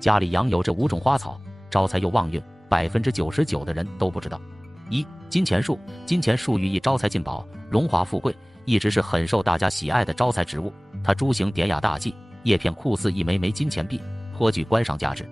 家里养有这五种花草，招财又旺运，百分之九十九的人都不知道。一金钱树，金钱树寓意招财进宝、荣华富贵，一直是很受大家喜爱的招财植物。它株形典雅大气，叶片酷似一枚枚金钱币，颇具观赏价值。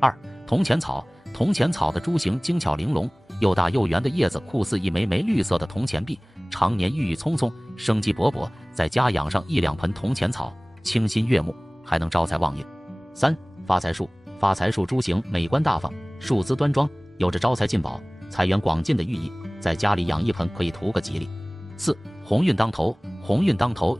二铜钱草，铜钱草的株形精巧玲珑，又大又圆的叶子酷似一枚枚绿色的铜钱币，常年郁郁葱葱，生机勃勃。在家养上一两盆铜钱草，清新悦目，还能招财旺运。三发财树，发财树株形美观大方，树姿端庄，有着招财进宝、财源广进的寓意，在家里养一盆可以图个吉利。四鸿运当头，鸿运当头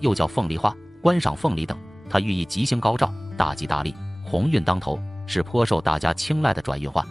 又叫凤梨花，观赏凤梨等，它寓意吉星高照、大吉大利。鸿运当头是颇受大家青睐的转运花。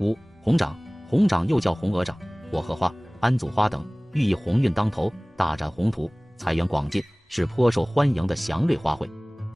五红掌，红掌又叫红鹅掌、火荷花、安祖花等，寓意鸿运当头、大展宏图、财源广进，是颇受欢迎的祥瑞花卉。